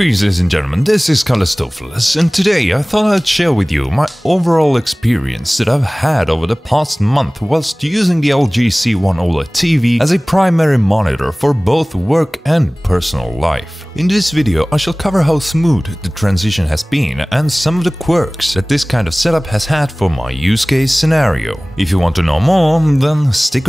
Greetings and gentlemen, this is Kallestofeles, and today I thought I'd share with you my overall experience that I've had over the past month whilst using the LG C1 OLED TV as a primary monitor for both work and personal life. In this video I shall cover how smooth the transition has been and some of the quirks that this kind of setup has had for my use case scenario. If you want to know more, then stick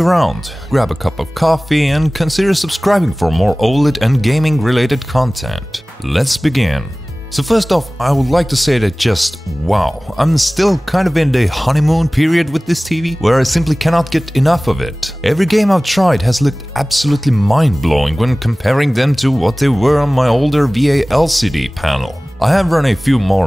around, grab a cup of coffee and consider subscribing for more OLED and gaming related content. Let's begin. So first off, I would like to say that just wow, I'm still kind of in the honeymoon period with this TV, where I simply cannot get enough of it. Every game I've tried has looked absolutely mind-blowing when comparing them to what they were on my older VA LCD panel. I have run a few more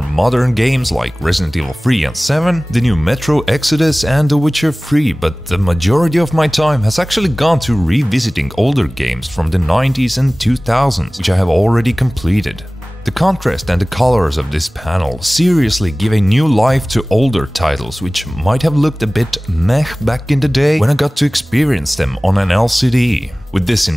modern games like Resident Evil 3 and 7, the new Metro Exodus and The Witcher 3, but the majority of my time has actually gone to revisiting older games from the 90s and 2000s, which I have already completed. The contrast and the colors of this panel seriously give a new life to older titles which might have looked a bit meh back in the day when I got to experience them on an LCD. With this in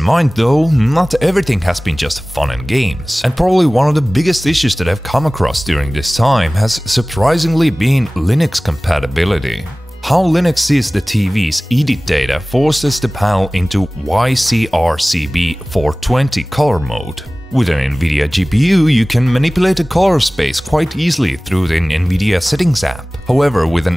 mind though, not everything has been just fun and games, and probably one of the biggest issues that I've come across during this time has surprisingly been Linux compatibility. How Linux sees the TV's EDID data forces the panel into YCRCB 420 color mode. With an NVIDIA GPU, you can manipulate the color space quite easily through the NVIDIA settings app. However, with an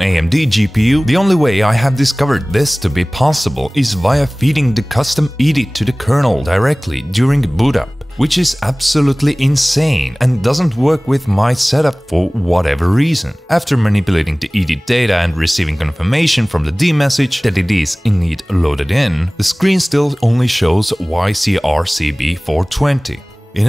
AMD GPU, the only way I have discovered this to be possible is via feeding the custom EDID to the kernel directly during boot up which is absolutely insane and doesn't work with my setup for whatever reason. After manipulating the EDID data and receiving confirmation from the dmesg that it is indeed loaded in, the screen still only shows YCRCB420. In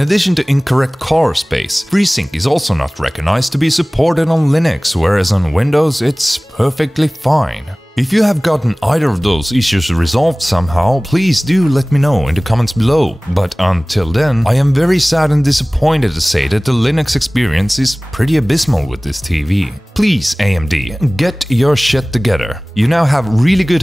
addition to incorrect color space, FreeSync is also not recognized to be supported on Linux, whereas on Windows it's perfectly fine. If you have gotten either of those issues resolved somehow, please do let me know in the comments below. But until then, I am very sad and disappointed to say that the Linux experience is pretty abysmal with this TV. Please AMD, get your shit together. You now have really good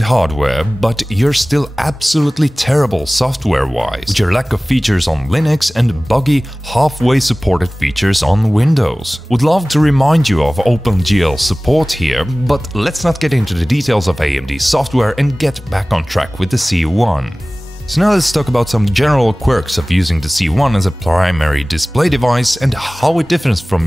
hardware, but you're still absolutely terrible software-wise, with your lack of features on Linux and buggy, halfway supported features on Windows. Would love to remind you of OpenGL support here, but let's not get into the details of AMD software and get back on track with the C1. So now let's talk about some general quirks of using the C1 as a primary display device and how it differs from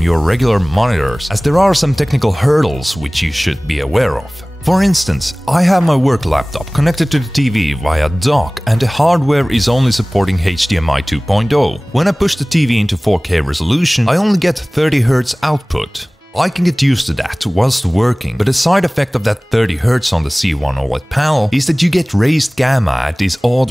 your regular monitors, as there are some technical hurdles which you should be aware of. For instance, I have my work laptop connected to the TV via dock and the hardware is only supporting HDMI 2.0. When I push the TV into 4K resolution, I only get 30Hz output. I can get used to that whilst working, but a side effect of that 30Hz on the C1 OLED panel is that you get raised gamma at these odd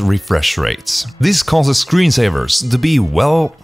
refresh rates. This causes screensavers to be, well,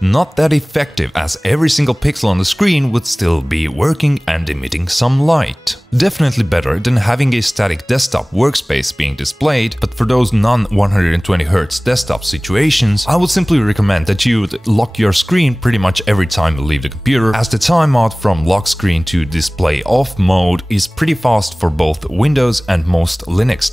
not that effective as every single pixel on the screen would still be working and emitting some light. Definitely better than having a static desktop workspace being displayed, but for those non-120Hz desktop situations, I would simply recommend that you lock your screen pretty much every time you leave the computer, as the timeout from lock screen to display off mode is pretty fast for both Windows and most Linux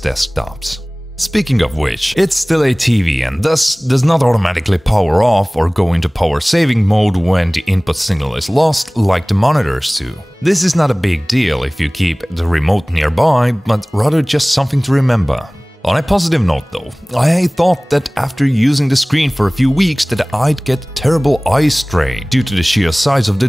desktops. Speaking of which, it's still a TV and thus does not automatically power off or go into power saving mode when the input signal is lost like the monitors do. This is not a big deal if you keep the remote nearby, but rather just something to remember. On a positive note though, I thought that after using the screen for a few weeks that I'd get terrible eye strain due to the sheer size of the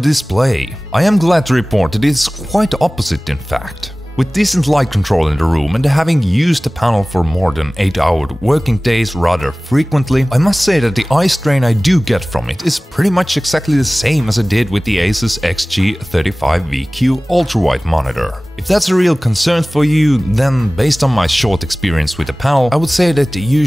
display. I am glad to report that it's quite opposite in fact. With decent light control in the room and having used the panel for more than 8 hour working days rather frequently, I must say that the eye strain I do get from it is pretty much exactly the same as I did with the Asus XG35VQ ultrawide monitor. If that's a real concern for you, then based on my short experience with the panel, I would say that you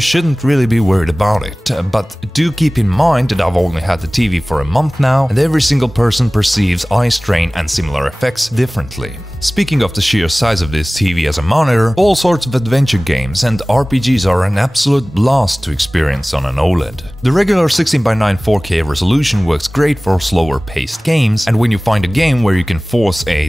shouldn't really be worried about it. But do keep in mind that I've only had the TV for a month now, and every single person perceives eye strain and similar effects differently. Speaking of the sheer size of this TV as a monitor, all sorts of adventure games and RPGs are an absolute blast to experience on an OLED. The regular 16x9 4K resolution works great for slower paced games, and when you find a game where you can force a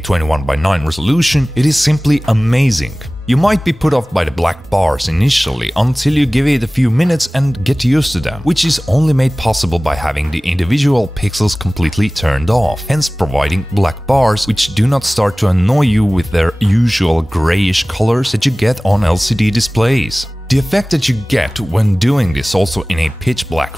21x9 resolution, it is simply amazing. You might be put off by the black bars initially until you give it a few minutes and get used to them, which is only made possible by having the individual pixels completely turned off, hence providing black bars which do not start to annoy you with their usual grayish colors that you get on LCD displays. The effect that you get when doing this also in a pitch black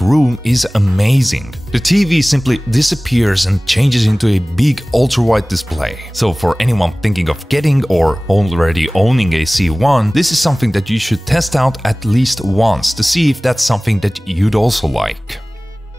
room is amazing. The TV simply disappears and changes into a big ultra-wide display. So for anyone thinking of getting or already owning a C1, this is something that you should test out at least once to see if that's something that you'd also like.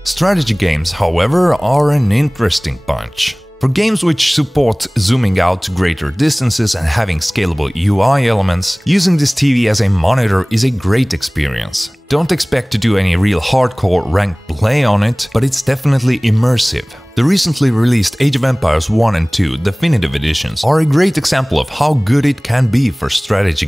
Strategy games, however, are an interesting bunch. For games which support zooming out to greater distances and having scalable UI elements, using this TV as a monitor is a great experience. Don't expect to do any real hardcore ranked play on it, but it's definitely immersive. The recently released Age of Empires 1 and 2 Definitive Editions are a great example of how good it can be for strategy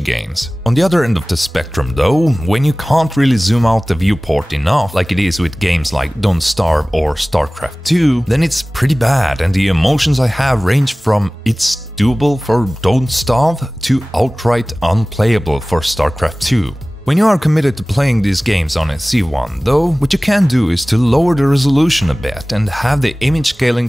games. On the other end of the spectrum though, when you can't really zoom out the viewport enough like it is with games like Don't Starve or StarCraft 2, then it's pretty bad and the emotions I have range from it's doable for Don't Starve to outright unplayable for StarCraft 2. When you are committed to playing these games on a C1 though, what you can do is to lower the resolution a bit and have the image scaling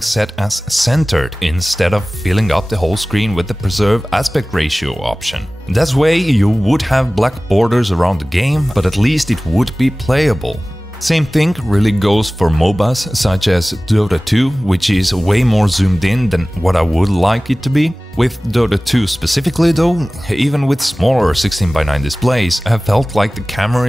set as centered instead of filling up the whole screen with the preserve aspect ratio option. That way you would have black borders around the game, but at least it would be playable. Same thing really goes for MOBAs such as Dota 2, which is way more zoomed in than what I would like it to be. With Dota 2 specifically though, even with smaller 16x9 displays, I felt like the camera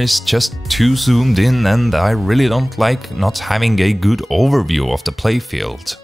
is just too zoomed in and I really don't like not having a good overview of the playfield.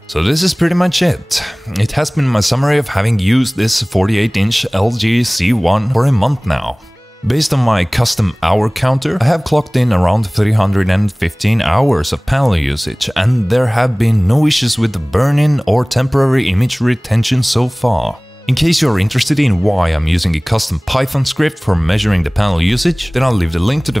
So this is pretty much it. It has been my summary of having used this 48-inch LG C1 for a month now. Based on my custom hour counter, I have clocked in around 315 hours of panel usage and there have been no issues with the burn-in or temporary image retention so far. In case you're interested in why I'm using a custom Python script for measuring the panel usage, then I'll leave the link to the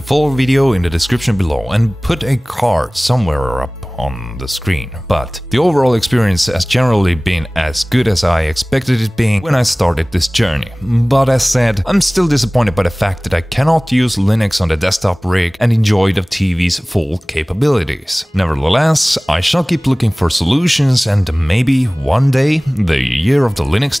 full video in the description below and put a card somewhere or up on the screen. But the overall experience has generally been as good as I expected it being when I started this journey. But as said, I'm still disappointed by the fact that I cannot use Linux on the desktop rig and enjoy the TV's full capabilities. Nevertheless, I shall keep looking for solutions and maybe one day the year of the Linux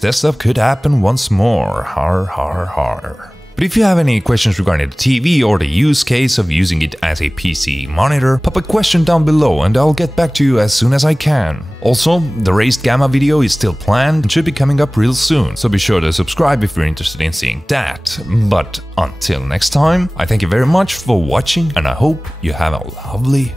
desktop could happen once more. Har har har. But if you have any questions regarding the TV or the use case of using it as a PC monitor, pop a question down below and I'll get back to you as soon as I can. Also, the raised gamma video is still planned and should be coming up real soon, so be sure to subscribe if you're interested in seeing that. But until next time, I thank you very much for watching and I hope you have a lovely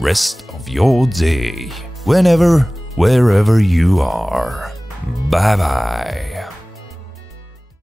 rest of your day. Whenever, wherever you are. Bye bye.